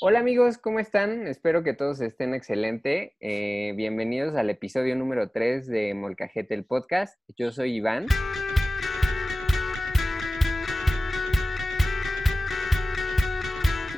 Hola amigos, ¿cómo están? Espero que todos estén excelente. Eh, bienvenidos al episodio número 3 de Molcajete el podcast. Yo soy Iván.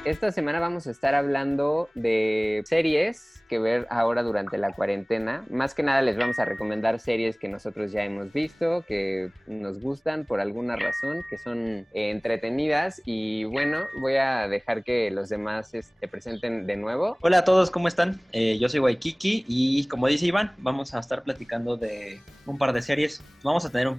Esta semana vamos a estar hablando de series que ver ahora durante la cuarentena. Más que nada les vamos a recomendar series que nosotros ya hemos visto, que nos gustan por alguna razón, que son eh, entretenidas. Y bueno, voy a dejar que los demás se este, presenten de nuevo. Hola a todos, ¿cómo están? Eh, yo soy Waikiki y como dice Iván, vamos a estar platicando de un par de series. Vamos a tener un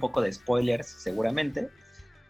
poco de spoilers seguramente,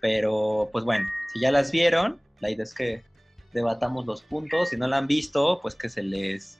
pero pues bueno, si ya las vieron, la idea es que debatamos los puntos. Si no la han visto, pues que se les,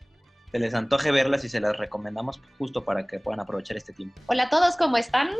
se les antoje verlas y se las recomendamos justo para que puedan aprovechar este tiempo. Hola a todos, ¿cómo están?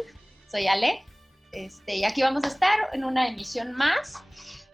Soy Ale. Este, y aquí vamos a estar en una emisión más.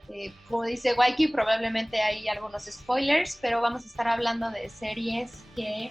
Eh, como dice Waiki, probablemente hay algunos spoilers, pero vamos a estar hablando de series que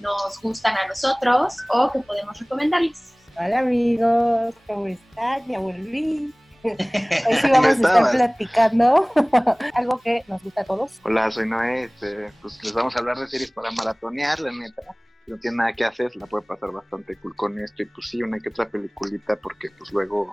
nos gustan a nosotros o que podemos recomendarles. Hola amigos, ¿cómo están? Ya volví. Hoy sí vamos a estar platicando algo que nos gusta a todos. Hola, soy Noé. Este, pues les vamos a hablar de series para maratonear, la neta. Si no tiene nada que hacer, la puede pasar bastante cool con esto. Y pues sí, una que otra peliculita, porque pues luego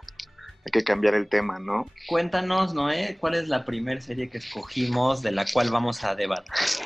hay que cambiar el tema, ¿no? Cuéntanos, Noé, ¿cuál es la primera serie que escogimos de la cual vamos a debatir?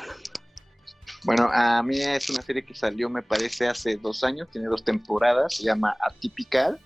Bueno, a mí es una serie que salió, me parece, hace dos años, tiene dos temporadas, se llama Atypical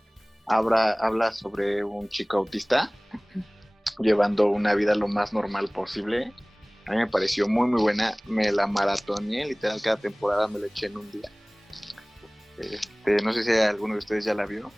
habla, habla sobre un chico autista llevando una vida lo más normal posible. A mí me pareció muy, muy buena. Me la maratoneé, literal, cada temporada me la eché en un día. Este, no sé si alguno de ustedes ya la vio.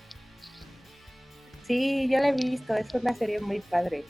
Sí, ya la he visto. Es una serie muy padre.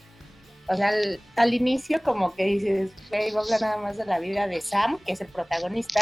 O sea, al, inicio como que dices, hey, va a hablar nada más de la vida de Sam, que es el protagonista,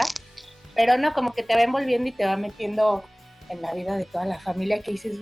pero no, como que te va envolviendo y te va metiendo en la vida de toda la familia que dices,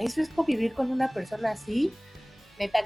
eso es convivir con una persona así, neta,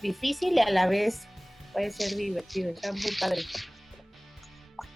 difícil y a la vez puede ser divertido, está muy padre.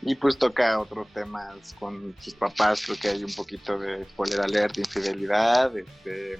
Y pues toca otros temas con sus papás, creo que hay un poquito de spoiler alert, infidelidad, este,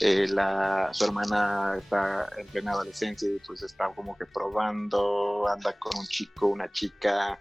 eh, la, su hermana está en plena adolescencia y pues está como que probando, anda con un chico, una chica,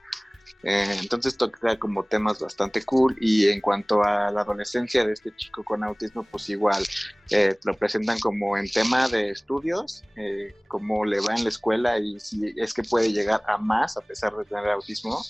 eh, entonces toca como temas bastante cool y en cuanto a la adolescencia de este chico con autismo, pues igual eh, lo presentan como en tema de estudios, eh, cómo le va en la escuela y si es que puede llegar a más a pesar de tener autismo.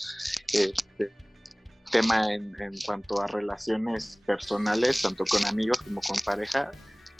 Este, tema en, cuanto a relaciones personales, tanto con amigos como con pareja.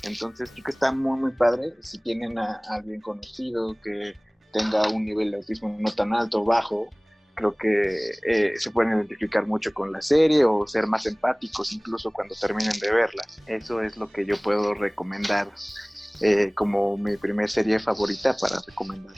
Entonces creo que está muy, muy padre. Si tienen a alguien conocido que tenga un nivel de autismo no tan alto o bajo, creo que eh, se pueden identificar mucho con la serie o ser más empáticos incluso cuando terminen de verla. Eso es lo que yo puedo recomendar eh, como mi primer serie favorita para recomendar.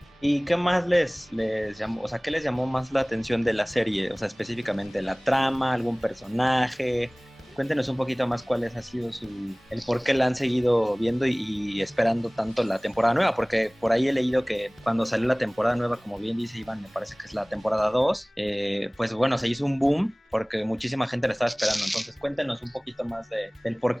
¿Y qué más les, les llamó, o sea, qué les llamó más la atención de la serie? O sea, específicamente la trama, algún personaje, Cuéntenos un poquito más cuál ha sido su, el por qué la han seguido viendo y, esperando tanto la temporada nueva, porque por ahí he leído que cuando salió la temporada nueva, como bien dice Iván, me parece que es la temporada 2, eh, pues bueno, se hizo un boom porque muchísima gente la estaba esperando. Entonces cuéntenos un poquito más de, del por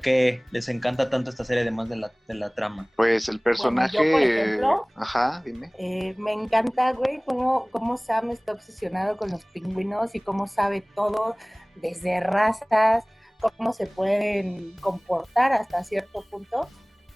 qué les encanta tanto esta serie, además de la, de la trama. Pues el personaje... yo, por ejemplo, Ajá, dime. Eh, me encanta, güey, cómo, cómo Sam está obsesionado con los pingüinos y cómo sabe todo, desde razas cómo se pueden comportar hasta cierto punto,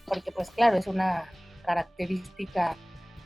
porque pues claro, es una característica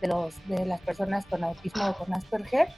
de, los, de las personas con autismo o con Asperger.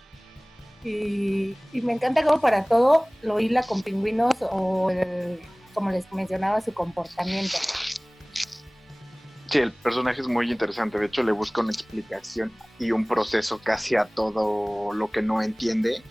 Y, me encanta como para todo lo hila con pingüinos o como les mencionaba, su comportamiento. Sí, el personaje es muy interesante. De hecho, le busca una explicación y un proceso casi a todo lo que no entiende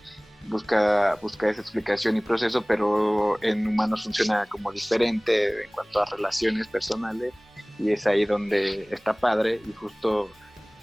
busca, busca esa explicación y proceso, pero en humanos funciona como diferente en cuanto a relaciones personales y es ahí donde está padre y justo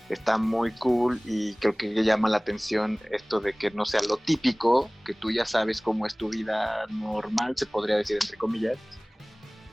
está muy cool y creo que llama la atención esto de que no sea lo típico, que tú ya sabes cómo es tu vida normal, se podría decir entre comillas,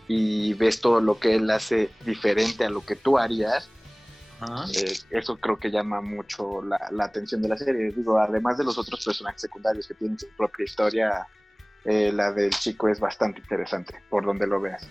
y ves todo lo que él hace diferente a lo que tú harías eh, eso creo que llama mucho la, atención de la serie. Digo, además de los otros personajes secundarios que tienen su propia historia, eh, la del chico es bastante interesante, por donde lo veas.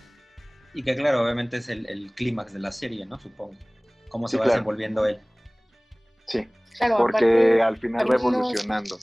Y que claro, obviamente es el, clímax de la serie, ¿no? Supongo. Cómo se va desenvolviendo él. Sí, Claro, porque aparte, al final va evolucionando.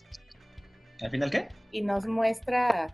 ¿Al final qué? y nos muestra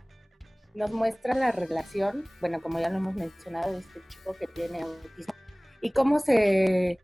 nos muestra la relación, bueno, como ya lo hemos mencionado, de este chico que tiene autismo y cómo se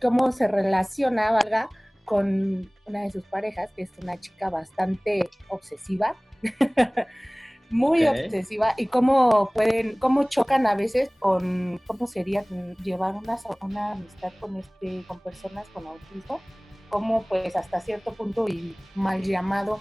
cómo se relaciona, valga, con una de sus parejas, que es una chica bastante obsesiva, muy obsesiva, y cómo pueden, cómo chocan a veces con, ¿cómo sería llevar una, una amistad con este, con personas con autismo? Cómo pues hasta cierto punto y mal llamado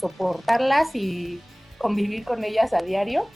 soportarlas y convivir con ellas a diario.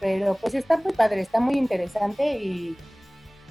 Pero pues está muy padre, está muy interesante y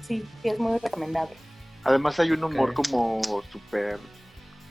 sí, sí es muy recomendable. Además hay un humor como súper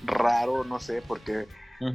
raro, no sé, porque,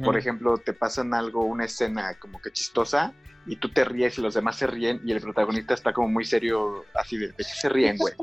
por ejemplo, te pasan algo, una escena como que chistosa, y tú te ríes y los demás se ríen, y el protagonista está como muy serio, así de, ¿de se ríen, güey?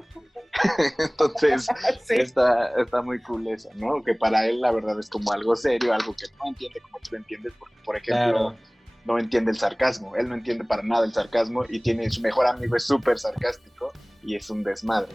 Entonces, Sí. está, está muy cool eso, ¿no? Que para él la verdad es como algo serio, algo que no entiende como tú lo entiendes, porque, por ejemplo, Claro. no entiende el sarcasmo, él no entiende para nada el sarcasmo, y tiene su mejor amigo es súper sarcástico, y es un desmadre.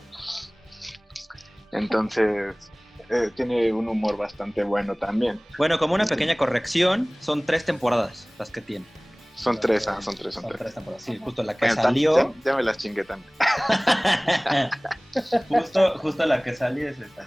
Entonces, eh, tiene un humor bastante bueno también. Bueno, como una pequeña corrección, son tres temporadas las que tiene. Son tres, ah, son tres, son Son tres. tres temporadas. Sí, justo la que Bueno, salió. Ya, ya me las chingué también. justo, justo la que salió es esta.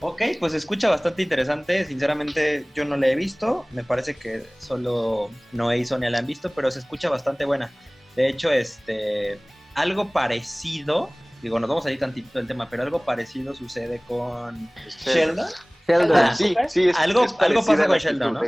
Ok, pues se escucha bastante interesante. Sinceramente, yo no la he visto. Me parece que solo Noé y Sonia la han visto, pero se escucha bastante buena. De hecho, este algo parecido, digo, nos vamos a ir tantito del tema, pero algo parecido sucede con Sheldon. Sheldon. Ah, Sí, sí, es, Algo- es algo pasa con Sheldon, ¿no?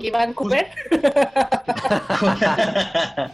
Iván Cooper.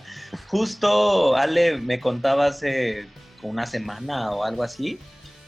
Justo Ale me contaba hace una semana o algo así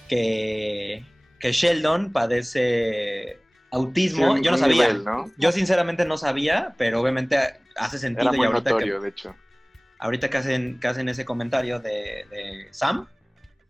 que, que Sheldon padece autismo. Sí, Yo no sabía. nivel, ¿no? Yo sinceramente no sabía, pero obviamente hace sentido Era y muy ahorita notorio, que, de hecho. Ahorita que hacen, que hacen ese comentario de, de Sam,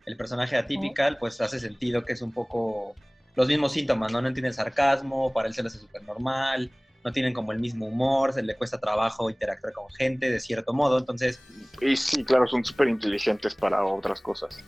el personaje atípical, pues hace sentido que es un poco los mismos síntomas, ¿no? No entiende el sarcasmo, para él se le hace súper normal, no tienen como el mismo humor, se le cuesta trabajo interactuar con gente de cierto modo, entonces, Y sí, claro, son súper inteligentes para otras cosas.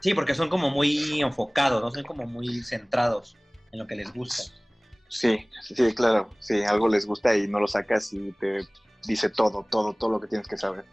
sí, porque son como muy enfocados, ¿no? Son como muy centrados en lo que les gusta. Sí, sí, claro. Sí, algo les gusta y no lo sacas y te dice todo, todo, todo lo que tienes que saber.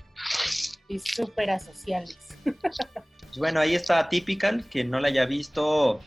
Y súper asociales. Pues bueno, ahí está Typical, quien no la haya visto,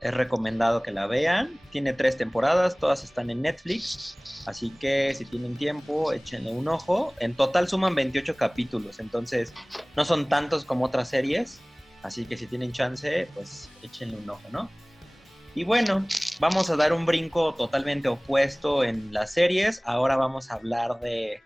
es recomendado que la vean. Tiene tres temporadas, todas están en Netflix, así que si tienen tiempo, échenle un ojo. En total suman 28 capítulos, entonces no son tantos como otras series, así que si tienen chance, pues échenle un ojo, ¿no? Y bueno, vamos a dar un brinco totalmente opuesto en las series. Ahora vamos a hablar de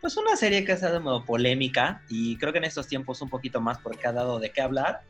pues una serie que ha sido modo polémica y creo que en estos tiempos un poquito más porque ha dado de qué hablar.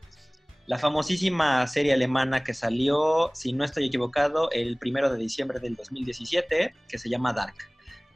La famosísima serie alemana que salió, si no estoy equivocado, el primero de diciembre del 2017, que se llama Dark.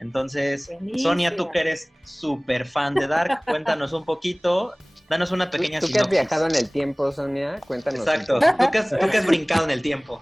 Entonces, Buenísimo. Sonia, tú que eres súper fan de Dark, cuéntanos un poquito, danos una Tú, pequeña tú que has viajado en el tiempo, Sonia, cuéntanos. un Exacto, poco. tú que, has, tú que has brincado en el tiempo.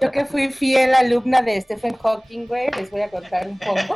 Yo que fui fiel alumna de Stephen Hawking, güey, les voy a contar un poco.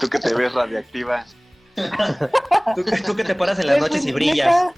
Tú que te ves radiactiva. Tú, que- tú que te paras en las Pues, noches y brillas.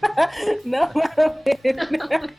no mames.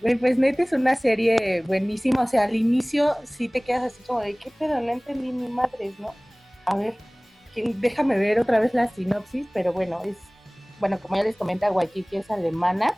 Güey, Pues neta es una serie buenísima, o sea, al inicio sí te quedas así como de, ¿qué pedo? No entendí ni madres, ¿no? A ver, déjame ver otra vez la sinopsis, pero bueno, es, bueno, como ya les comenta, Waikiki es alemana.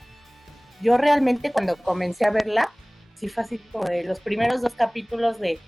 Yo realmente cuando comencé a verla, sí fue así como de los primeros dos capítulos de,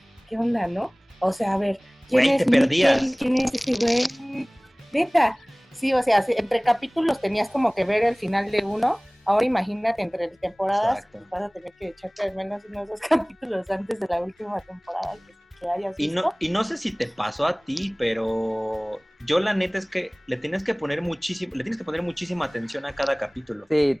¿qué onda, no? O sea, a ver, ¿quién Güey, es te perdías. ¿Quién es ese güey? Neta, sí, o sea, entre capítulos tenías como que ver el final de uno. Ahora imagínate, entre temporadas, vas a tener que echarte al menos unos dos capítulos antes de la última temporada que, que hayas Y visto. no, y no sé si te pasó a ti, pero yo la neta es que le tienes que poner muchísimo, le tienes que poner muchísima atención a cada capítulo. Sí, A,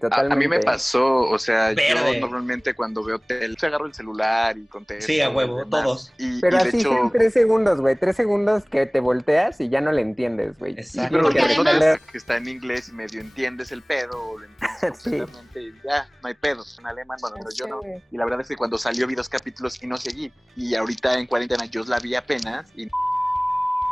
totalmente. a mí me pasó, o sea, Verde. yo normalmente cuando veo tele, agarro el celular y contesto. Sí, a huevo, y todos. Y, Pero y de así hecho, son tres segundos, güey. Tres segundos que te volteas y ya no le entiendes, güey. Y Exacto. pero que además- que está en inglés y medio entiendes el pedo, o lo entiendes Sí. completamente y ya, no hay pedo. En alemán, bueno, pero yo no. Y la verdad es que cuando salió vi dos capítulos y no seguí. Y ahorita en cuarentena yo la vi apenas y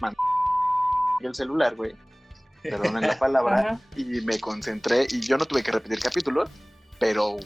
mandé el celular, güey. Perdonen la palabra. Y me concentré y yo no tuve que repetir capítulos. pero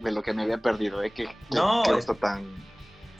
de lo que me había perdido, ¿eh? Que, No, que es- esto tan...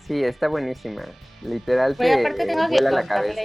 Sí, está buenísima. Literal te aparte tengo que vuela la cabeza.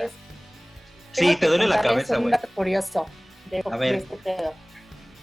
Sí, te duele la cabeza, güey. curioso de, A ver. este.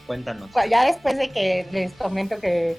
Cuéntanos. Cu- Ya después de que les comento que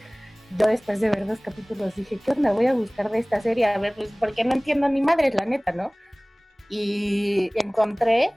yo después de ver dos capítulos dije, ¿qué onda? Voy a buscar de esta serie, a ver, pues porque no entiendo ni madres, la neta, ¿no? Y encontré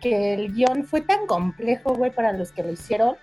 que el guion fue tan complejo, güey, para los que lo hicieron,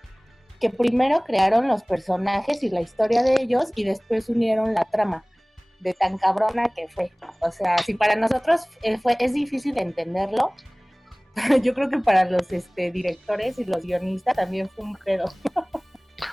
que primero crearon los personajes y la historia de ellos y después unieron la trama de tan cabrona que fue. O sea, si para nosotros fue, es difícil entenderlo, yo creo que para los este, directores y los guionistas también fue un pedo.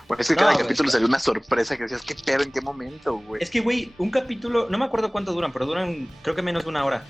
Bueno, es que No, cada güey, capítulo salió una sorpresa que decías, ¿qué pedo? ¿En qué momento, güey? Es que, güey, un capítulo, no me acuerdo cuánto duran, pero duran creo que menos de una hora.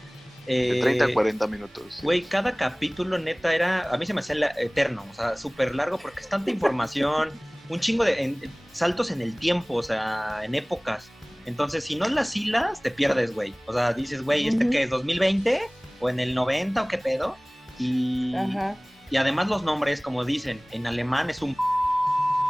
De Eh, 30 a 40 minutos. Güey, cada capítulo neta era, a mí se me hacía eterno, o sea, súper largo porque es tanta información, un chingo de en- saltos en el tiempo, o sea, en épocas. Entonces, si no las hilas, te pierdes, güey. O sea, dices, güey, ¿este Ujú. qué es? ¿2020? ¿O en el 90 o qué pedo? Y, Ajá. y además los nombres, como dicen, en alemán es un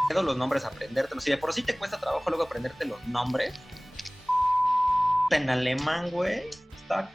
pedo los nombres aprendértelos. Si de por sí te cuesta trabajo luego aprenderte los nombres. En alemán, güey, está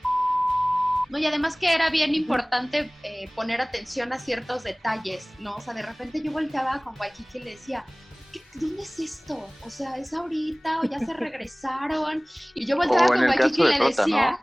No, y además que era bien importante eh, poner atención a ciertos detalles, ¿no? O sea, de repente yo volteaba con Waikiki y le decía, ¿qué- ¿dónde es esto? O sea, ¿es ahorita o ya se regresaron? Y yo volteaba con Waikiki y le Tota, decía,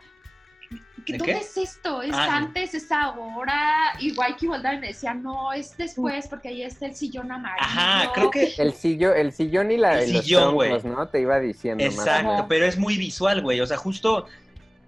¿qué- ¿De ¿dónde qué? es esto? ¿Es Ah, antes? ¿Es ahora? Y Waikiki volteaba y me decía, no, es después porque ahí está el sillón amarillo. Ajá, creo que El sillón, el sillón y la, El los sillón, güey. troncos, ¿no? Te iba diciendo más o Exacto, menos. pero es muy visual, güey. O sea, justo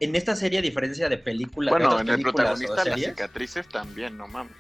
en esta serie, a diferencia de películas, de Bueno, otras en el películas o protagonista las cicatrices también, no mames.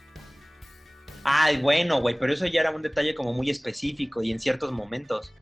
Ay, bueno, güey, pero eso ya era un detalle como muy específico y en ciertos momentos.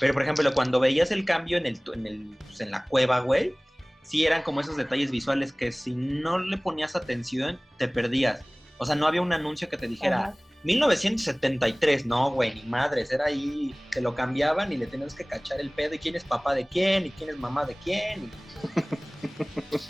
Pero, por ejemplo, cuando veías el cambio en, el, en, el, pues, en la cueva, güey, sí eran como esos detalles visuales que si no le ponías atención, te perdías. O sea, no había un anuncio que te dijera, Ajá. 1973, no, güey, ni madres, era ahí, te lo cambiaban y le tenías que cachar el pedo y quién es papá de quién y quién es mamá de quién. y-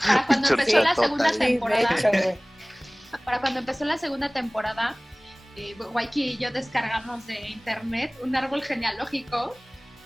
Para cuando empezó la segunda temporada, para cuando empezó la segunda temporada, eh, Waiki y yo descargamos de internet un árbol genealógico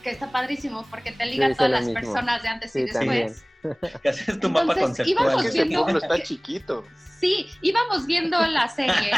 que está padrísimo porque te liga Sí, a todas las mismo. personas de antes y después. Que haces tu mapa Entonces, conceptual. íbamos que viendo- pueblo está chiquito. Sí, íbamos viendo la serie,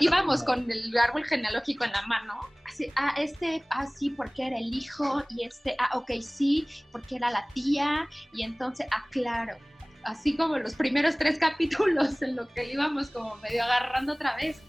íbamos con el árbol genealógico en la mano. Así, ah, este, ah, sí, porque era el hijo, y este, ah, ok, sí, porque era la tía, y entonces, ah, claro. Así como los primeros tres capítulos en lo que íbamos como medio agarrando otra vez.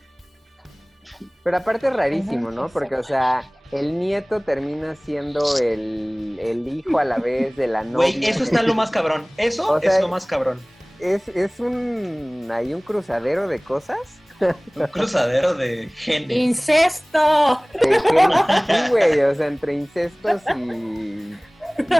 Pero aparte es rarísimo, ¿no? Porque, o sea, el nieto termina siendo el, el hijo a la vez de la novia. Güey, eso está lo más cabrón. Eso O sea, es lo más cabrón. Es, es un... hay un cruzadero de cosas. Un cruzadero de genes. ¡Incesto! De genes, sí, güey, o sea, entre incestos y, y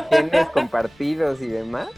genes compartidos y demás.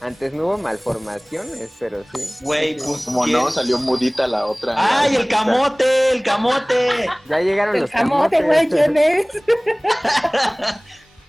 Antes no hubo malformaciones, pero sí. Güey, pues. Como ¿quién? no, salió mudita la otra. ¡Ay, el camote! ¡El camote! Ya llegaron El los camote, camotes. güey, ¿quién es?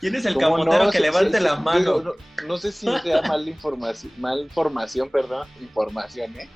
¿Quién es el ¿Cómo camotero no? que levante sí, la mano? digo, No, no sé si sea mal información, mal formación, perdón, información, ¿eh?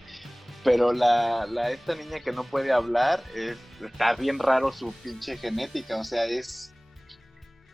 Pero la, la esta niña que no puede hablar, es, está bien raro su pinche genética, o sea, es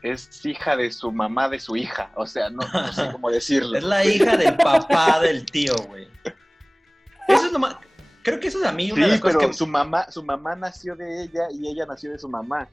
es hija de su mamá de su hija, o sea, no, no sé cómo decirlo. Es la hija del papá del tío, güey. Eso es lo más. Creo que eso es a mí una de las cosas que. su mamá, su mamá nació de ella y ella nació de su mamá.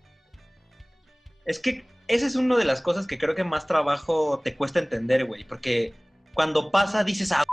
Es que esa es una de las cosas que creo que más trabajo te cuesta entender, güey. Porque cuando pasa dices, ah,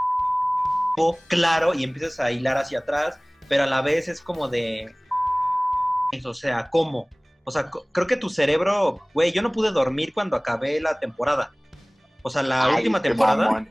claro, y empiezas a hilar hacia atrás, pero a la vez es como de. O sea, ¿cómo? O sea, creo que tu cerebro, güey, yo no pude dormir cuando acabé la temporada. O sea, la Ay, última temporada.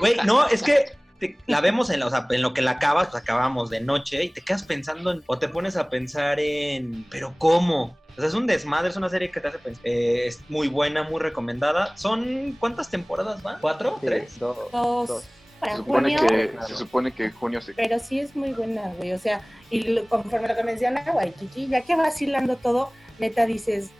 Güey, no, es que te- la vemos en, la- o sea, en lo que la acabas, pues acabamos de noche y te quedas pensando en- o te pones a pensar en, pero ¿cómo? O sea, es un desmadre, es una serie que te hace pensar. Eh, es muy buena, muy recomendada. ¿Son cuántas temporadas van? ¿Cuatro? Sí, ¿Tres? dos, Dos. dos. Para Se supone junio, que, se supone que en junio se pero sí es muy buena, güey. O sea, y lo- conforme lo que menciona Waikiki, ya que va vacilando todo, neta dices,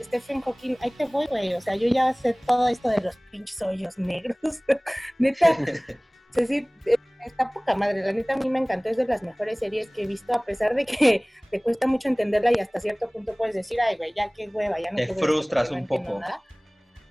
Stephen Hawking, ahí te voy, güey. O sea, yo ya sé todo esto de los pinches hoyos negros. neta, o sea, sí, eh, está poca madre, la neta a mí me encantó, es de las mejores series que he visto, a pesar de que te cuesta mucho entenderla y hasta cierto punto puedes decir, ay, güey, ya qué hueva, ya no Te puedo frustras un poco. nada.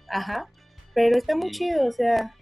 Ajá, pero está muy Sí. chido, o sea,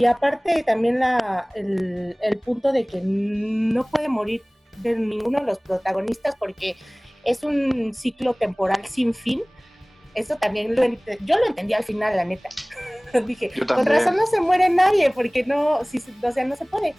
y aparte también la, el, el punto de que no puede morir de ninguno de los protagonistas porque es un ciclo temporal sin fin. Eso también lo yo lo entendí al final, la neta. Dije, con razón no se muere nadie, porque no, si, se- o sea, no se puede.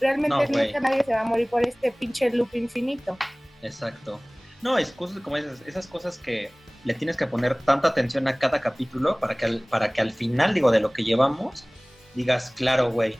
Realmente No, nunca nadie se va a morir por este pinche loop infinito. Exacto. No, es cosas como esas, esas cosas que le tienes que poner tanta atención a cada capítulo para que al, para que al final, digo, de lo que llevamos, digas, claro, güey.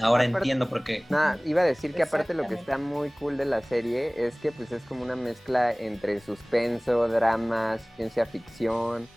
Ahora Aparte- entiendo por qué. Nah, iba a decir que aparte lo que está muy cool de la serie es que pues es como una mezcla entre suspenso, drama, ciencia ficción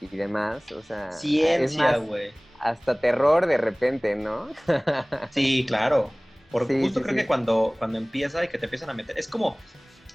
y demás, o sea, Ciencia, güey. hasta terror de repente, ¿no? Sí, claro. Por Sí, justo sí, creo sí. que cuando, cuando empieza y que te empiezan a meter, es como,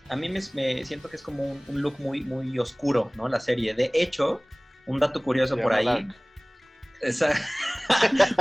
a mí me, me siento que es como un, un look muy, muy oscuro, ¿no? La serie. De hecho, un dato curioso por ahí.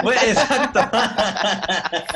Güey, Exacto.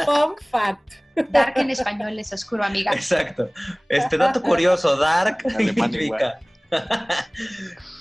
Fun fact. Dark en español es oscuro, amiga. Exacto. Este dato curioso, Dark significa.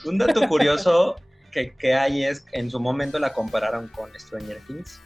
Un dato curioso que, que hay es en su momento la compararon con Stranger Things.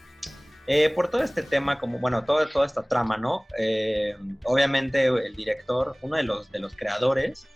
Eh, por todo este tema, como bueno, todo, toda esta trama, ¿no? Eh, obviamente el director, uno de los, de los creadores,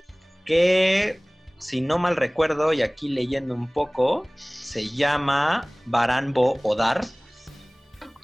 que si no mal recuerdo, y aquí leyendo un poco, se llama Baranbo Odar.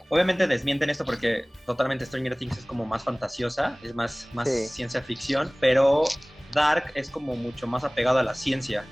Obviamente desmienten esto porque totalmente Stranger Things es como más fantasiosa, es más, más Sí. ciencia ficción, pero Dark es como mucho más apegado a la ciencia.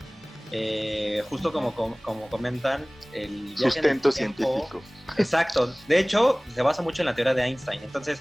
Eh, justo como, como, como comentan, el Sustento tiempo- científico. Exacto. De hecho, se basa mucho en la teoría de Einstein. Entonces,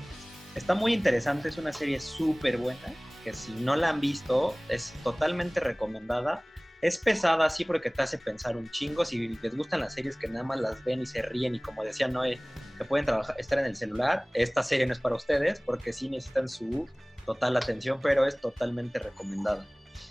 está muy interesante. Es una serie súper buena. Que si no la han visto, es totalmente recomendada. Es pesada, sí, porque te hace pensar un chingo. Si les gustan las series que nada más las ven y se ríen, y como decía Noé, que pueden trabajar, estar en el celular, esta serie no es para ustedes, porque sí necesitan su total atención, pero es totalmente recomendada.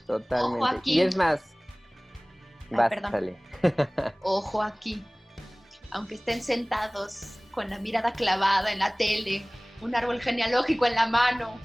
Totalmente. Ojo aquí. Y es más, Ay, vas, perdón. Ojo aquí. Aunque estén sentados con la mirada clavada en la tele, un árbol genealógico en la mano,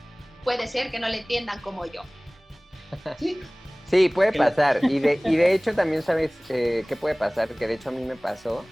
puede ser que no le entiendan como yo. Sí, puede Que la- pasar. Y de, y de hecho también sabes eh, qué puede pasar, que de hecho a mí me pasó.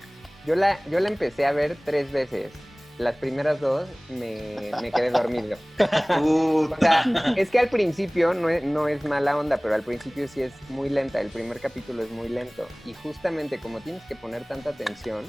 Yo la, yo la empecé a ver tres veces. Las primeras dos me, me quedé dormido. O sea, es que al principio no es, no es mala onda, pero al principio sí es muy lenta. El primer capítulo es muy lento. Y justamente como tienes que poner tanta atención,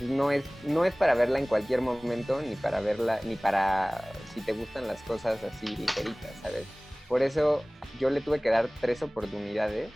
no es, no es para verla en cualquier momento, ni para verla, ni para si te gustan las cosas así ligeritas, ¿sabes? Por eso yo le tuve que dar tres oportunidades.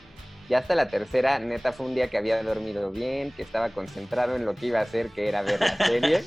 Y hasta la tercera, neta, fue un día que había dormido bien, que estaba concentrado en lo que iba a hacer, que era ver la serie.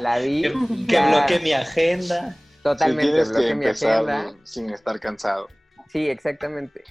La vi. que, y que ya bloqueé mi agenda. Totalmente, Sí, bloqueé mi agenda. sin estar cansado. Sí, exactamente.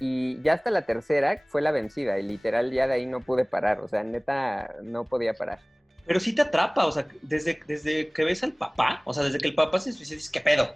Y ya hasta la tercera fue la vencida y literal ya de ahí no pude parar, o sea, neta no podía parar. Pero sí te atrapa, o sea, desde, desde que ves al papá, o sea, desde que el papá se suicida, dices, ¿qué pedo?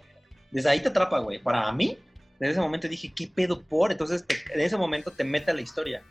Desde ahí te atrapa, güey. Para mí, desde ese momento dije, ¿qué pedo por? Entonces, te- en ese momento te mete a la historia.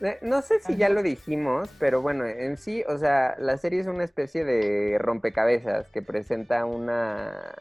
Eh, No sé si ya lo dijimos, pero bueno, en sí, o sea, la serie es una especie de rompecabezas que presenta una...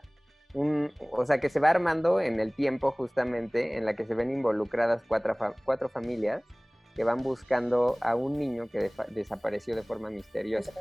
Un, o sea, que se va armando en el tiempo justamente en la que se ven involucradas cuatro, fa- cuatro familias que van buscando a un niño que defa- desapareció de forma misteriosa.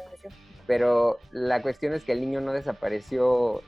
Pero la cuestión es que el niño no desapareció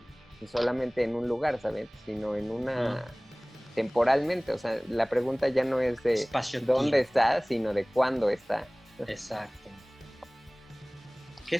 solamente en un lugar, ¿sabes? Sino en una... temporalmente. O sea, la pregunta ya no es de Espacio dónde está, sino de cuándo está. Exacto.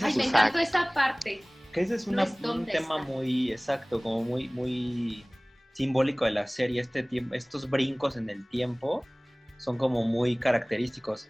Ay, me encantó esta parte. Que ese es no una- es un tema está. muy exacto, como muy, muy simbólico de la serie. Este tiempo, estos brincos en el tiempo son como muy característicos.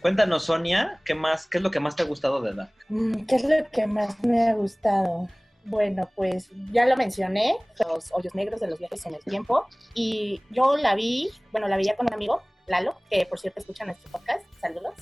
Cuéntanos, Sonia, ¿qué más, qué es lo que más te ha gustado de Dark? Mm, ¿Qué es lo que más me ha gustado? Bueno, pues ya lo mencioné, los hoyos negros de los viajes en el tiempo. Y yo la vi, bueno, la veía con un amigo, Lalo, que por cierto escucha nuestro podcast. Saludos.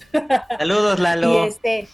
Saludos, Y Lalo. este,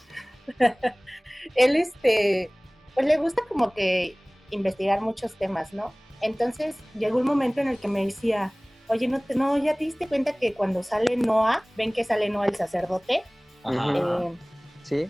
él este, pues le gusta como que investigar muchos temas, ¿no? Entonces llegó un momento en el que me decía, oye, no, te- no, ya te diste cuenta que cuando sale Noah, ven que sale Noah el sacerdote. Eh, ¿Sí?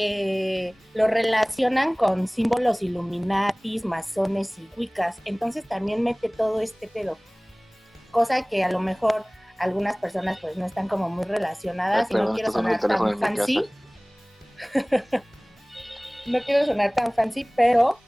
eh, lo relacionan con símbolos illuminatis, masones y wicas. Entonces también mete todo este pedo. Cosa que a lo mejor algunas personas pues no están como muy relacionadas y no quiero sonar tan fancy. no quiero sonar tan fancy, pero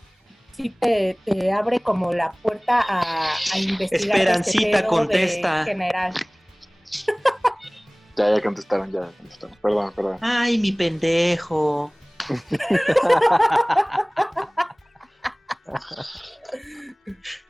sí te, abre como la puerta a, investigar. Esperancita, este contesta. General. ya, ya contestaron, ya contestaron. Perdón, perdón. Ay, mi pendejo.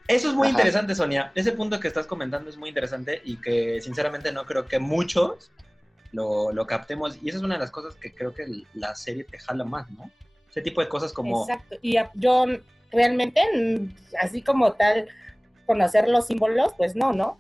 Eso es muy interesante, Sonia. Ese punto que estás comentando es muy interesante y que sinceramente no creo que muchos lo, lo, captemos. Y esa es una de las cosas que creo que la serie te jala más, ¿no? Ese tipo de cosas como... Exacto. Y yo realmente, así como tal, conocer los símbolos, pues no, ¿no?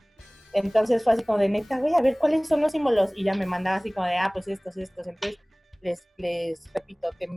Entonces fue así como de neta, voy a ver cuáles son los símbolos. Y ya me mandaba así como de, ah, pues estos, estos. Entonces, les, les repito, te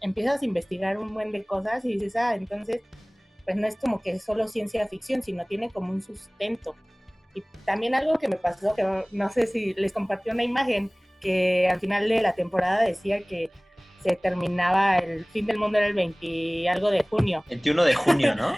empiezas a investigar un buen de cosas y dices, ah, entonces, pues no es como que es solo ciencia ficción, sino tiene como un sustento. Y también algo que me pasó, que no sé si les compartió una imagen, que al final de la temporada decía que se terminaba el fin del mundo era el 20 algo de junio. 21 de junio, ¿no?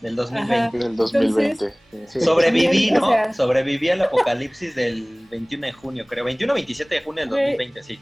Del 2020. Del 2020. Sobreviví, ¿no? Sobreviví al apocalipsis del 21 de junio, creo. 21 27 de junio del 2020, sí.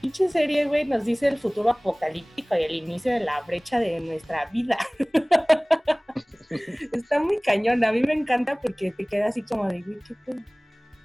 Pinche serie, güey, nos dice el futuro apocalíptico y el inicio de la brecha de nuestra vida. Está muy cañón. A mí me encanta porque te queda así como de, güey,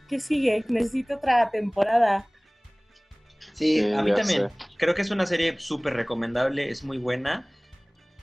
¿qué, sigue? Necesito otra temporada. Sí, a mí también. Creo que es una serie súper recomendable, es muy buena.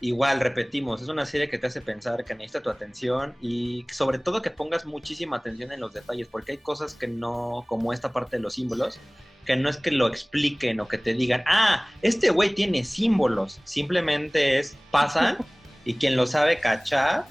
Igual, repetimos, es una serie que te hace pensar, que necesita tu atención y sobre todo que pongas muchísima atención en los detalles, porque hay cosas que no, como esta parte de los símbolos, que no es que lo expliquen o que te digan, ah, este güey tiene símbolos, simplemente es, pasan y quien lo sabe cachar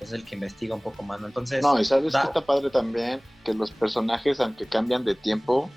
es el que investiga un poco más, ¿no? Entonces... No, y sabes que está padre también, que los personajes, aunque cambian de tiempo,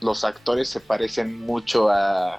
los actores se parecen mucho a,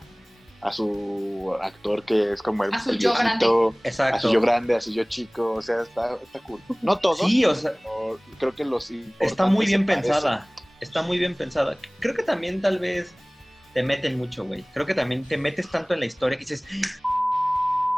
a su actor que es como el, a su yo grande. Exacto. a su yo grande, a su yo chico, o sea, está, está cool. No todos, sí, o sea, creo que los está muy bien pensada, está muy bien pensada. Creo que también tal vez te meten mucho, güey. Creo que también te metes tanto en la historia que dices,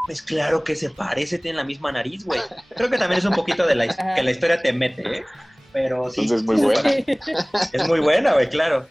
pues claro que se parece, tiene la misma nariz, güey. Creo que también es un poquito de la, que la historia te mete, ¿eh? Pero sí. Entonces es muy buena. Es muy buena, güey, claro.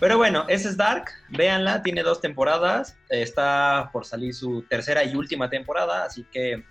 Pero bueno, esa es Dark, véanla, tiene dos temporadas, está por salir su tercera y última temporada, así que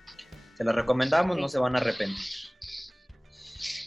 se la recomendamos, no se van a arrepentir.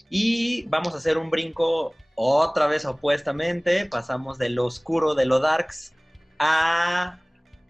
Y vamos a hacer un brinco otra vez opuestamente, pasamos de lo oscuro de lo darks a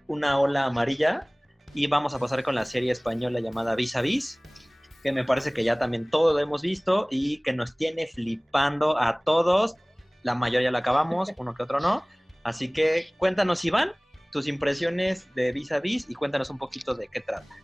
una ola amarilla y vamos a pasar con la serie española llamada Vis a Vis, que me parece que ya también todos lo hemos visto y que nos tiene flipando a todos la mayoría la acabamos, uno que otro no. Así que cuéntanos, Iván, tus impresiones de Vis a Vis y cuéntanos un poquito de qué trata.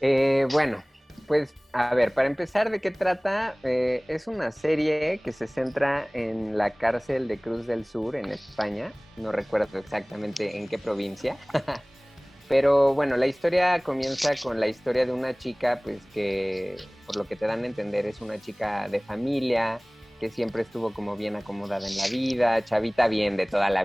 Eh, bueno, pues a ver, para empezar, ¿de qué trata? Eh, es una serie que se centra en la cárcel de Cruz del Sur, en España. No recuerdo exactamente en qué provincia. Pero bueno, la historia comienza con la historia de una chica, pues que por lo que te dan a entender es una chica de familia, que siempre estuvo como bien acomodada en la vida, chavita bien de toda la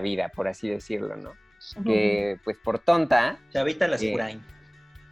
vida, por así decirlo, ¿no? Que pues por tonta... Chavita las eh,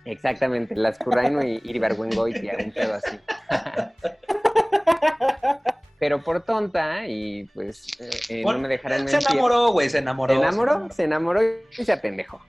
Exactamente, las Curaino y Iribargüengoitia, un pedo así. Pero por tonta y pues eh, eh, no me dejarán mentir. Se enamoró, güey, se enamoró. Se enamoró, se enamoró y se apendejó.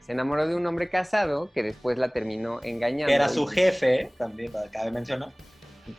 Se enamoró de un hombre casado que después la terminó engañando. Que era su jefe, también cabe mencionar.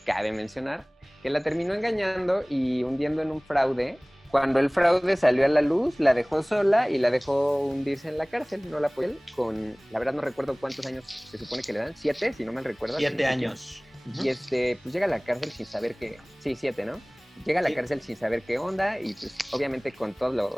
Cabe mencionar que la terminó engañando y hundiendo en un fraude. Cuando el fraude salió a la luz, la dejó sola y la dejó hundirse en la cárcel, no la apoyó con, la verdad no recuerdo cuántos años se supone que le dan, siete, si no me recuerdo. Siete años. Y este, pues llega a la cárcel sin saber que, sí, siete, ¿no? Llega a la cárcel sin saber qué onda y pues obviamente con todos los,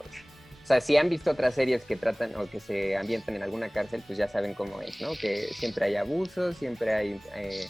o sea, si han visto otras series que tratan o que se ambientan en alguna cárcel, pues ya saben cómo es, ¿no? Que siempre hay abusos, siempre hay eh,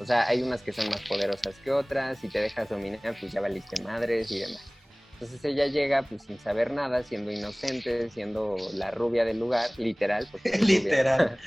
o sea, hay unas que son más poderosas que otras, si te dejas dominar, pues ya valiste madres y demás. Entonces ella llega pues sin saber nada, siendo inocente, siendo la rubia del lugar, literal. literal.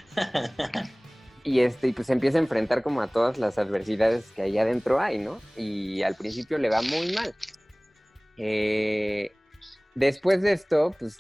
y este, y pues empieza a enfrentar como a todas las adversidades que ahí adentro hay, ¿no? Y al principio le va muy mal. Eh, después de esto, pues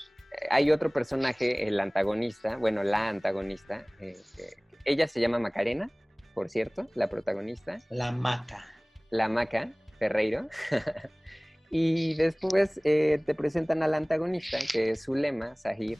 hay otro personaje, el antagonista, bueno, la antagonista, eh, que- ella se llama Macarena, por cierto, la protagonista, La maca. la Maca Ferreiro. y después eh, te presentan al antagonista, que es Zulema Sahir,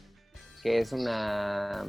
que es una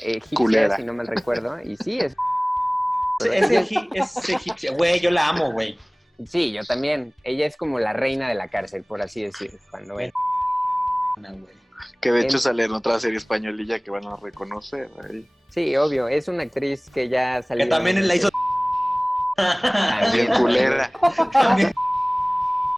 egipcia, Culera. si no mal recuerdo. Y sí, es Es, egi- es egipcia. Güey, yo la amo, güey. Sí, yo también. Ella es como la reina de la cárcel, por así decir. Cuando Una, güey. Que de hecho En- sale en otra serie españolilla que van a reconocer. ahí. Sí, obvio. Es una actriz que ya salió. Que también la hizo. Bien culera. También,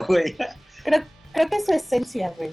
güey. Creo, creo que es su esencia, güey.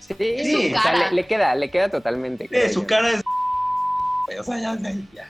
Sí, Sí. o sea, Su cara. le, le queda, le queda totalmente. Eh, su cara es. O sea, ya, ya.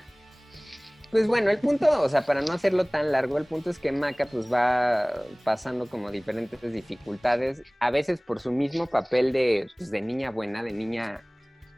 Pues bueno, el punto, o sea, para no hacerlo tan largo, el punto es que Maca pues va pasando como diferentes dificultades, a veces por su mismo papel de, pues, de niña buena, de niña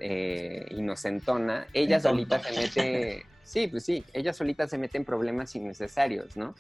eh, inocentona, ella solita se mete, sí, pues sí, ella solita se mete en problemas innecesarios, ¿no?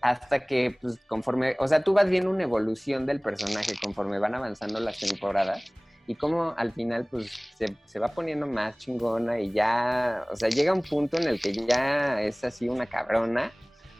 Hasta que, pues, conforme, o sea, tú vas viendo una evolución del personaje conforme van avanzando las temporadas y como al final, pues, se, se va poniendo más chingona y ya, o sea, llega un punto en el que ya es así una cabrona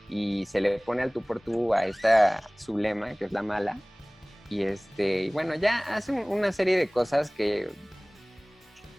y se le pone al tú por tú a esta Zulema, que es la mala. Y este, bueno, ya hace un- una serie de cosas que,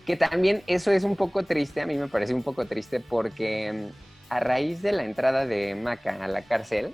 que también eso es un poco triste, a mí me parece un poco triste porque mm, a raíz de la entrada de Maca a la cárcel,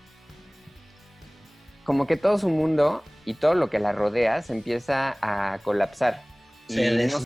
como que todo su mundo y todo lo que la rodea se empieza a colapsar. Se des-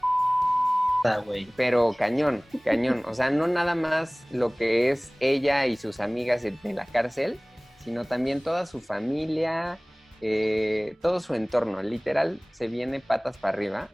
pero cañón, cañón. O sea, no nada más lo que es ella y sus amigas de la cárcel, sino también toda su familia, eh, todo su entorno. Literal, se viene patas para arriba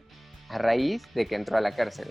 a raíz de que entró a la cárcel.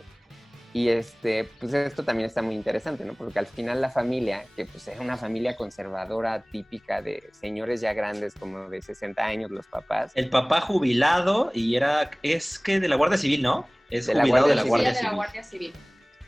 Y este, pues esto también está muy interesante, ¿no? Porque al final la familia, que pues era una familia conservadora típica de señores ya grandes, como de 60 años, los papás, El papá jubilado y era. Es que de la Guardia Civil, ¿no? Es De la jubilado Guardia de la Civil. Guardia de la Civil. Guardia Civil.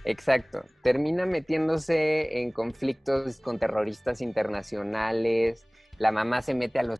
Exacto. Termina metiéndose en conflictos con terroristas internacionales. La mamá se mete a los...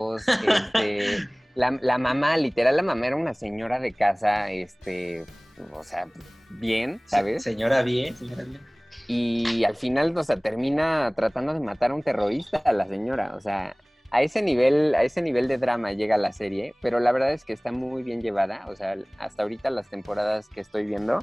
este, la, la mamá, literal, la mamá era una señora de casa, este, o sea, bien, ¿sabes? Señora bien, señora bien. Y al final, o sea, termina tratando de matar a un terrorista a la señora. O sea, a ese nivel, a ese nivel de drama llega la serie, pero la verdad es que está muy bien llevada. O sea, hasta ahorita las temporadas que estoy viendo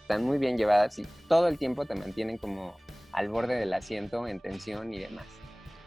están muy bien llevadas y todo el tiempo te mantienen como al borde del asiento, en tensión y demás.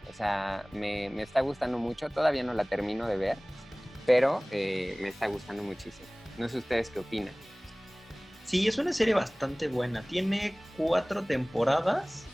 O sea, me, me está gustando mucho. Todavía no la termino de ver, pero eh, me está gustando muchísimo. No sé ustedes qué opinan. Sí, es una serie bastante buena. Tiene cuatro temporadas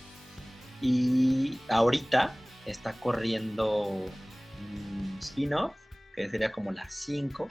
y ahorita está corriendo un spin-off, que sería como las cinco.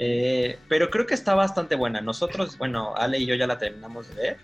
Eh, pero creo que está bastante buena. Nosotros, bueno, Ale y yo ya la terminamos de ver,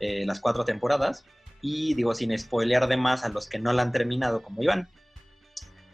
eh, las cuatro temporadas. Y digo, sin spoilear de más a los que no la han terminado como Iván,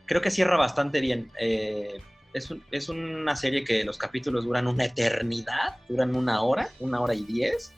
creo que cierra bastante bien. Eh, es, es una serie que los capítulos duran una eternidad, duran una hora, una hora y diez.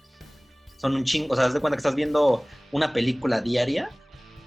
Son un chingo, o sea, haz de cuenta que estás viendo una película diaria,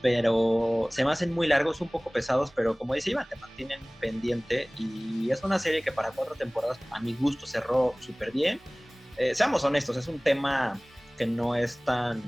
pero se me hacen muy largos, un poco pesados, pero como dice Iván, te mantienen pendiente y es una serie que para cuatro temporadas, a mi gusto, cerró súper bien. Eh, seamos honestos, es un tema que no es tan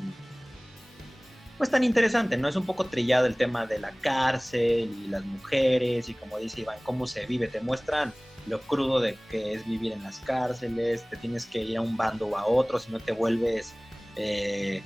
pues tan interesante, ¿no? Es un poco trillado el tema de la cárcel y las mujeres y como dice Iván, cómo se vive, te muestran lo crudo de que es vivir en las cárceles, te tienes que ir a un bando o a otro, si no te vuelves eh,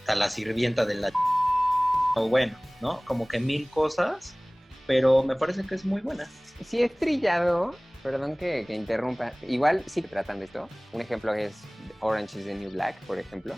hasta la sirvienta de la o bueno, ¿no? Como que mil cosas, pero me parece que es muy buena. Si es trillado, perdón que, que interrumpa, igual sí que tratan de esto. Un ejemplo es Orange is the New Black, por ejemplo.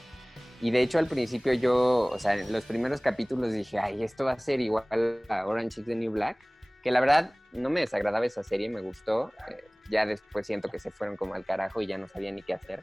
Y de hecho al principio yo, o sea, en los primeros capítulos dije, ay, esto va a ser igual a Orange is the New Black. Que la verdad no me desagradaba esa serie, me gustó. Eh, ya después siento que se fueron como al carajo y ya no sabía ni qué hacer.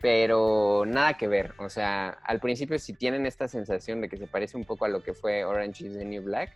Pero nada que ver, o sea, al principio si tienen esta sensación de que se parece un poco a lo que fue Orange is the New Black,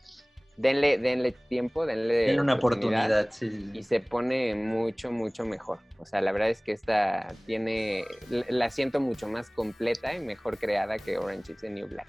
denle, denle tiempo, denle, Tiene una oportunidad, sí, sí, sí. y se pone mucho, mucho mejor. O sea, la verdad es que esta tiene, la siento mucho más completa y mejor creada que Orange is the New Black.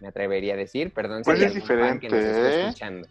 Me atrevería a decir, perdón si Pues hay es fan que nos diferente, está ¿eh? escuchando.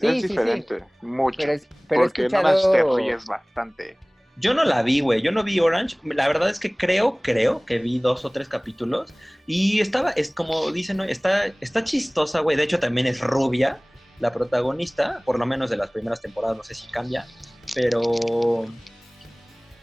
Sí, es sí, sí. diferente, mucho. Pero, es, pero porque Orange te escuchado... ríes bastante. Yo no la vi, güey. Yo no vi Orange. La verdad es que creo, creo que vi dos o tres capítulos. Y estaba, es como dicen, ¿no? está, está chistosa, güey. De hecho, también es rubia la protagonista, por lo menos de las primeras temporadas, no sé si cambia. Pero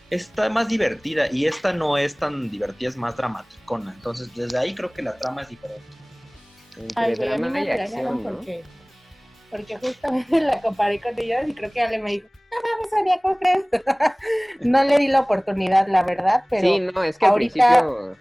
está más divertida. Y esta no es tan divertida, es más dramaticona. Entonces, desde ahí creo que la trama es diferente. Entre Ay, güey, a mí drama me y regañaron acción, ¿no? porque, porque justamente la comparé con ellos y creo que Ale me dijo, no mames, ¿cómo crees? no le di la oportunidad, la verdad, pero Sí, no, es que al ahorita- principio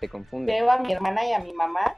te confunde. veo a mi hermana y a mi mamá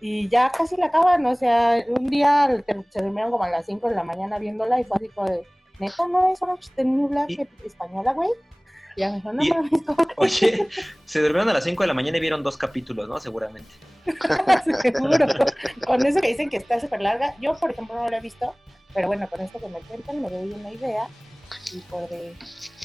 y ya casi la acaban, o sea, un día se durmieron como a las 5 de la mañana viéndola y fue así como de, neta, ¿no es Y- española, güey? Ya me dijo, no Y- mames. Oye, se durmieron a las 5 de la mañana y vieron dos capítulos, ¿no? Seguramente. Seguro. Con eso que dicen que está súper larga. Yo, por ejemplo, no la he visto, pero bueno, con esto que me cuentan me doy una idea. Y por de...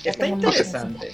ya Está interesante.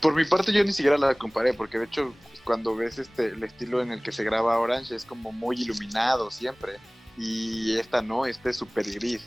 Por mi parte yo ni siquiera la comparé, porque de hecho cuando ves este el estilo en el que se graba Orange es como muy iluminado siempre. Y esta no, este es súper gris.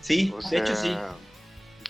Sí, O de hecho sí.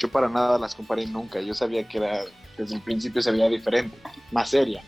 Yo para nada las comparé nunca. Yo sabía que era, desde el principio se veía diferente, más seria,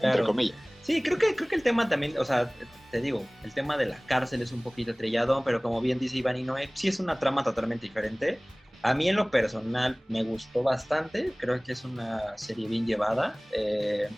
entre comillas. Sí, creo que, creo que el tema también, o sea, te digo, el tema de la cárcel es un poquito trillado, pero como bien dice Iván y Noé, sí es una trama totalmente diferente. A mí en lo personal me gustó bastante, creo que es una serie bien llevada. Eh,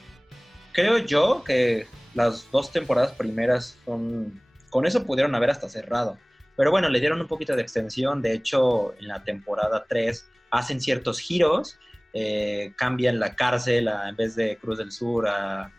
creo yo que las dos temporadas primeras son, con eso pudieron haber hasta cerrado. Pero bueno, le dieron un poquito de extensión, de hecho en la temporada 3 hacen ciertos giros, eh, cambian la cárcel a- en vez de Cruz del Sur a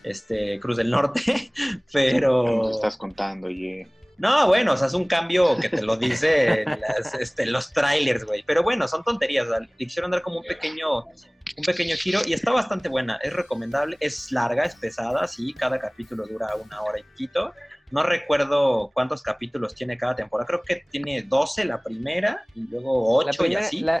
este, Cruz del Norte, ¿Qué pero... nos estás contando, oye? No, bueno, o sea, es un cambio que te lo dice las, este, los trailers, güey. Pero bueno, son tonterías. Le quisieron dar como un pequeño, un pequeño giro y está bastante buena. Es recomendable, es larga, es pesada, sí. Cada capítulo dura una hora y poquito. No recuerdo cuántos capítulos tiene cada temporada. Creo que tiene 12 la primera y luego La 8 y así. la-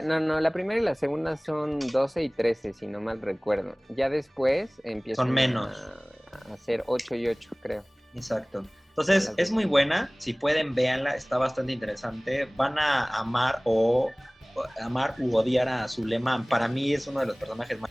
no, no, la primera y la segunda son 12 y 13, si no mal recuerdo. Ya después empiezan Son menos. A, a hacer 8 y 8, creo. Exacto. Entonces, es muy buena. Si pueden, véanla. Está bastante interesante. Van a amar o o amar u odiar a Zulema. Para mí es uno de los personajes más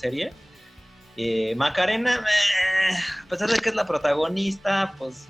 serie. Eh, Macarena, eh, a pesar de que es la protagonista, pues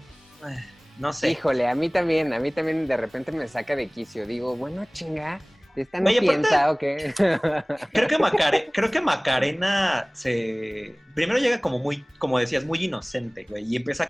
eh, no sé. Híjole, a mí también, a mí también de repente me saca de quicio. Digo, bueno, chinga, ¿esta no Oye, piensa o qué? Creo que, Macare- creo que Macarena se. Primero llega como muy, como decías, muy inocente, güey. Y empieza. a-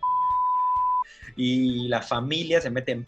Y la familia se mete en.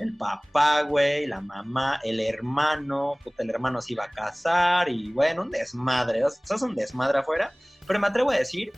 El papá, güey, la mamá, el hermano, puta, el hermano se iba a casar y bueno, un desmadre, o sea, es un desmadre afuera, pero me atrevo a decir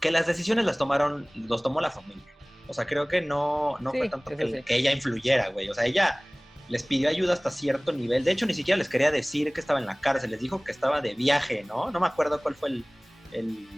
que las decisiones las tomaron, los tomó la familia. O sea, creo que no, no Sí, fue tanto que, sí. que ella influyera, güey. O sea, ella les pidió ayuda hasta cierto nivel. De hecho, ni siquiera les quería decir que estaba en la cárcel. Les dijo que estaba de viaje, ¿no? No me acuerdo cuál fue el, el-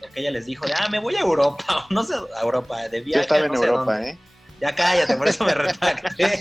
lo que ella les dijo. De, ah, me voy a Europa. no sé, a Europa, de Yo viaje. estaba en no sé Europa, dónde. ¿eh? Ya cállate, por eso me retracté.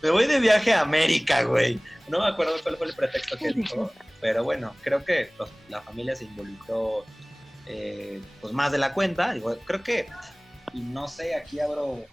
me voy de viaje a América, güey. No me acuerdo cuál fue el pretexto que dijo, pero bueno, creo que los- la familia se involucró eh, pues más de la cuenta. Digo, creo que, y no sé, aquí abro,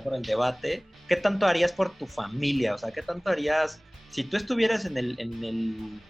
abro el debate, ¿qué tanto harías por tu familia? O sea, ¿qué tanto harías si tú estuvieras en el... En el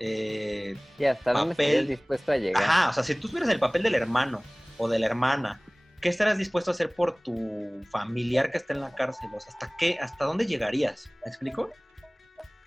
eh, ¿Y hasta dónde Papel. estarías dispuesto a llegar? Ajá, o sea, si tú estuvieras en el papel del hermano o de la hermana, ¿qué estarás dispuesto a hacer por tu familiar que está en la cárcel? O sea, ¿hasta qué, hasta dónde llegarías? ¿Me explico?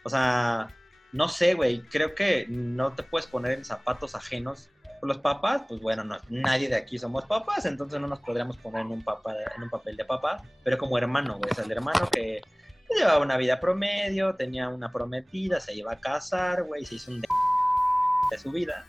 O sea, no sé, güey, creo que no te puedes poner en zapatos ajenos. Los papás, pues bueno, no- nadie de aquí somos papás, entonces no nos podríamos poner en un, papá, en un papel de papá, pero como hermano, güey, o sea, el hermano que llevaba una vida promedio, tenía una prometida, se iba a casar, güey, se hizo un de, de su vida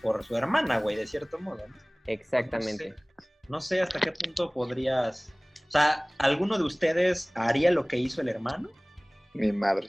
por su hermana, güey, de cierto modo, ¿no? Exactamente. No sé, no sé hasta qué punto podrías... O sea, ¿alguno de ustedes haría lo que hizo el hermano? Mi madre.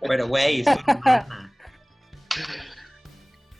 Pero, güey, su hermana.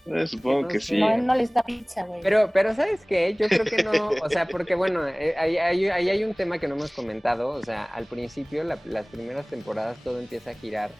Eh, supongo No que sé. sí. No, no les da pizza, güey. Pero, pero ¿sabes qué? Yo creo que no, o sea, porque bueno, eh, ahí, ahí- ahí hay un tema que no hemos comentado, o sea, al principio, la- las primeras temporadas, todo empieza a girar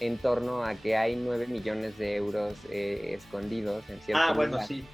en torno a que hay 9 millones de euros eh, escondidos en cierto Ah, bueno, sí.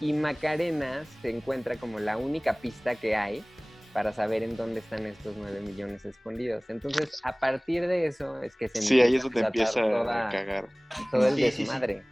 Y Macarena se encuentra como la única pista que hay para saber en dónde están estos 9 millones escondidos. Entonces, a partir de eso es que se Sí, ahí es empieza donde desatar empieza toda- a cagar. todo el Sí, sí, sí. desmadre.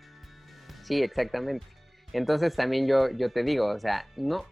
Sí, exactamente. Entonces también yo, yo te digo, o sea, no,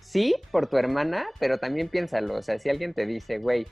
sí por tu hermana, pero también piénsalo, o sea, si alguien te dice, güey,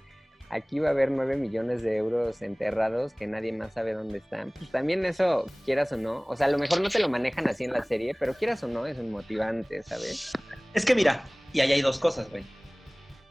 aquí va a haber 9 millones de euros enterrados que nadie más sabe dónde están, pues también eso, quieras o no, o sea, a lo mejor no te lo manejan así en la serie, pero quieras o no, es un motivante, ¿sabes? Es que mira, y ahí hay dos cosas, güey.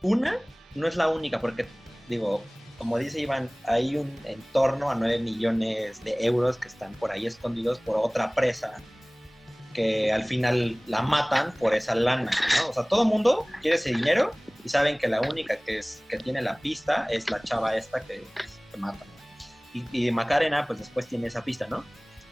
Una, no es la única, porque, digo, como dice Iván, hay un entorno a 9 millones de euros que están por ahí escondidos por otra presa que al final la matan por esa lana, ¿no? O sea, todo mundo quiere ese dinero saben que la única que, es, que tiene la pista es la chava esta que, que matan. Y, y Macarena, pues después tiene esa pista, ¿no?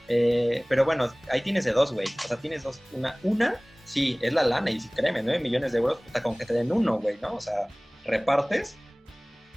Eh, pero bueno, ahí tienes de dos, güey. O sea, tienes dos. Una, una sí, es la lana. Y si créeme, 9 millones de euros, puta, con que te den uno, güey, ¿no? O sea, repartes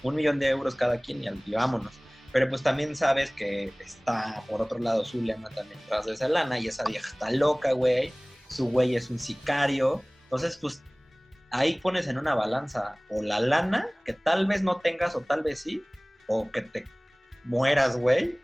un millón de euros cada quien y, y vámonos. Pero pues también sabes que está, por otro lado, Zulema también tras de esa lana y esa vieja está loca, güey. Su güey es un sicario. Entonces, pues ahí pones en una balanza o la lana que tal vez no tengas o tal vez sí, o que te mueras, güey,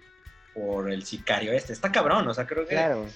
por el sicario este. Está cabrón, o sea, creo que Claro,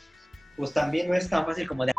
pues también no es tan fácil como de...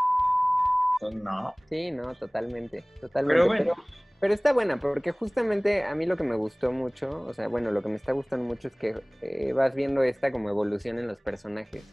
No, sí, no, totalmente, totalmente. pero bueno. Pero está buena, porque justamente a mí lo que me gustó mucho, o sea, bueno, lo que me está gustando mucho es que eh, vas viendo esta como evolución en los personajes,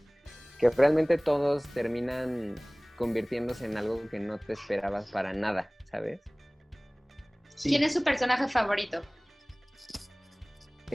que realmente todos terminan convirtiéndose en algo que no te esperabas para nada, ¿sabes? Sí. ¿Quién es su personaje favorito?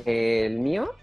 El mío,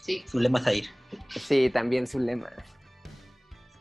Sí. Zulema Zair. sí, también su lema,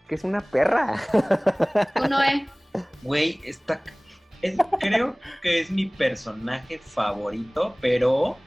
que es una perra. Tú, Noé. Güey, está... es- creo que es mi personaje favorito, pero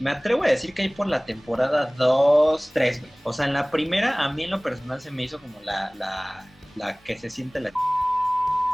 me atrevo a decir que hay por la temporada 2, 3, güey. O sea, en la primera, a mí en lo personal se me hizo como la, la, la que se siente la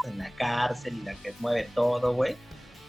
en la cárcel y la que mueve todo, güey.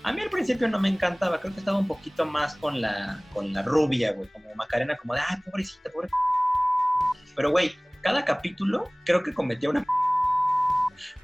A mí al principio no me encantaba, creo que estaba un poquito más con la, con la rubia, güey, como Macarena, como de, ay, pobrecita, pobre. Pero, güey, cada capítulo creo que cometía una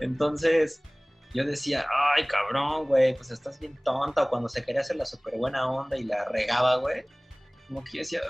entonces, yo decía, ay, cabrón, güey, pues estás bien tonta. O cuando se quería hacer la súper buena onda y la regaba, güey. Como que yo decía,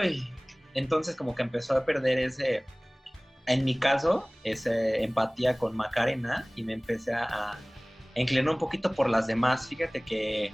ay. Entonces, como que empezó a perder ese, en mi caso, esa empatía con Macarena y me empecé a, a inclinar un poquito por las demás. Fíjate que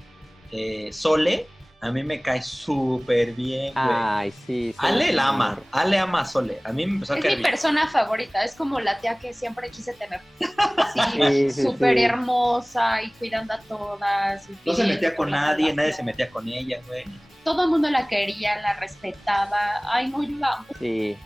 eh, Sole a mí me cae súper bien, güey. Ay, sí. sí, Ale sí, la ama. Ale ama a Sole. A mí me empezó a Es caer mi bien. persona favorita. Es como la tía que siempre quise tener. Sí, Sí, sí, súper sí. hermosa y cuidando a todas. y No se metía con nadie, nadie se metía con ella, güey. Todo el mundo la quería, la respetaba. Ay, no, yo la amo. Sí,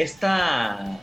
Esta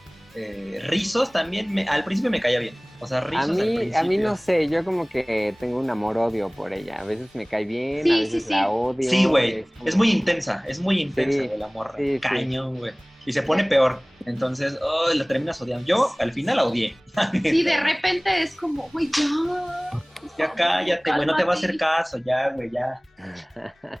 eh, Rizos también me- al principio me caía bien. O sea, a Rizos al mí, principio. a mí no sé, yo como que tengo un amor-odio por ella. A veces me cae bien, Sí, a veces sí. la odio. Sí, güey. Es muy intensa, es muy intensa, Sí, güey, la morra. Cañón, güey. Y se pone peor. Entonces, oh, la terminas odiando. Yo al final la odié. Sí, de repente es como, güey, ya. Ya cállate, güey, no te va a hacer caso, ya, güey, ya.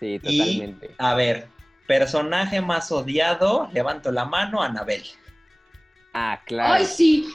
sí, Y, totalmente. a ver, personaje más odiado, levanto la mano, Anabel. Ah, claro. Ay, sí.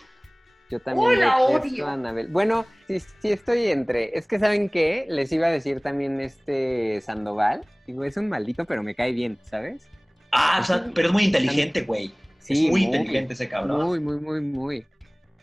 Yo también ¡Oh, la detesto odio! a Anabel. Bueno, sí, sí estoy entre. Es que, ¿saben qué? Les iba a decir también este Sandoval. Digo, es un maldito, pero me cae bien, ¿sabes? Ah, o sea, pero es muy inteligente, güey. Sí, es muy, inteligente ese cabrón. Muy, muy, muy, muy.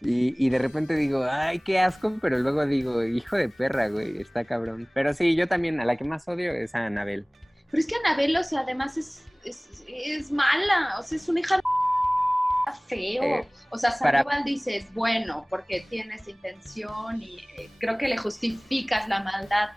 Y, y de repente digo, ay, qué asco, pero luego digo, hijo de perra, güey, está cabrón. Pero sí, yo también, a la que más odio es a Anabel. Pero es que Anabel, o sea, además es, es, es mala. O sea, es una hija de feo. Eh, o sea, para- Sandoval dice es bueno porque tienes intención y eh, creo que le justificas la maldad.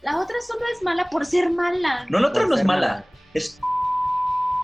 La otra solo es mala por ser mala. No, la otra no es mala. mala. Es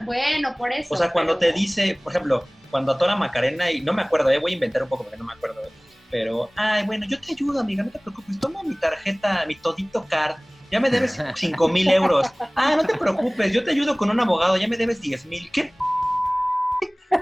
Bueno, por eso. O sea, cuando pero- te dice, por ejemplo, cuando atora Macarena, y no me acuerdo, eh, voy a inventar un poco porque no me acuerdo, eh, pero, ay, bueno, yo te ayudo, amiga, no te preocupes, toma mi tarjeta, mi todito card, ya me debes 5 mil euros. Ah, no te preocupes, yo te ayudo con un abogado, ya me debes 10 mil. ¿Qué?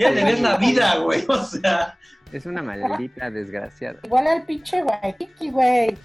Ya le debes la vida, güey, o sea. Es una maldita desgraciada. Igual al pinche Waikiki, güey.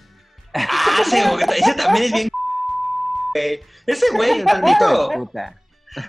Ah, ese, ese también es bien, güey. Ese güey, Es maldito. puta.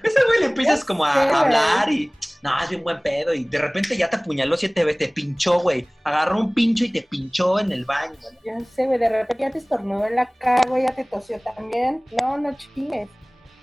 Ese güey le empiezas como a hablar y. No, es bien buen pedo. Y de repente ya te apuñaló siete veces, te pinchó, güey. Agarró un pincho y te pinchó en el baño. Ya sé, güey, de repente ya te estornudó en la cara, güey, ya te tosió también. No, no chingues.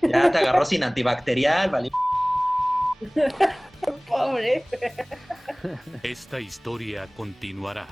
Ya te agarró sin antibacterial, ¿vale? Pobre. Esta historia continuará.